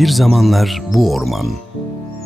Bir zamanlar bu orman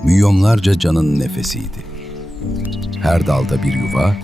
milyonlarca canın nefesiydi. Her dalda bir yuva,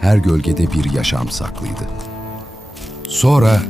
her gölgede bir yaşam saklıydı. Sonra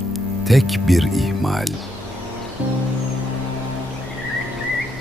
tek bir ihmal.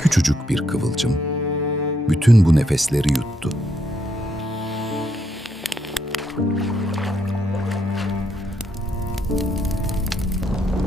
Küçücük bir kıvılcım bütün bu nefesleri yuttu.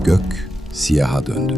Gök siyaha döndü.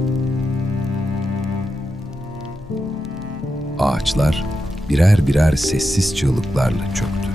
Ağaçlar birer birer sessiz çığlıklarla çöktü.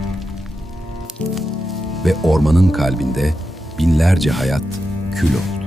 Ve ormanın kalbinde binlerce hayat kül oldu.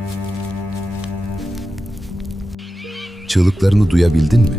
Çığlıklarını duyabildin mi?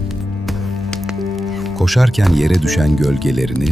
Koşarken yere düşen gölgelerini,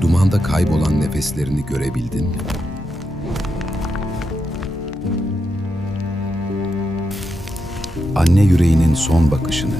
dumanda kaybolan nefeslerini görebildin mi? Anne yüreğinin son bakışını,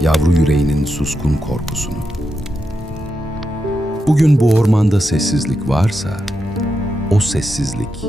yavru yüreğinin suskun korkusunu. Bugün bu ormanda sessizlik varsa, o sessizlik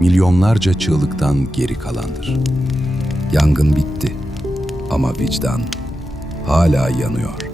milyonlarca çığlıktan geri kalandır. Yangın bitti ama vicdan hala yanıyor.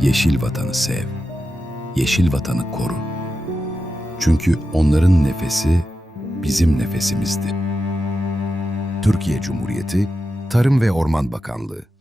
Yeşil vatanı sev, yeşil vatanı koru. Çünkü onların nefesi bizim nefesimizdi. Türkiye Cumhuriyeti Tarım ve Orman Bakanlığı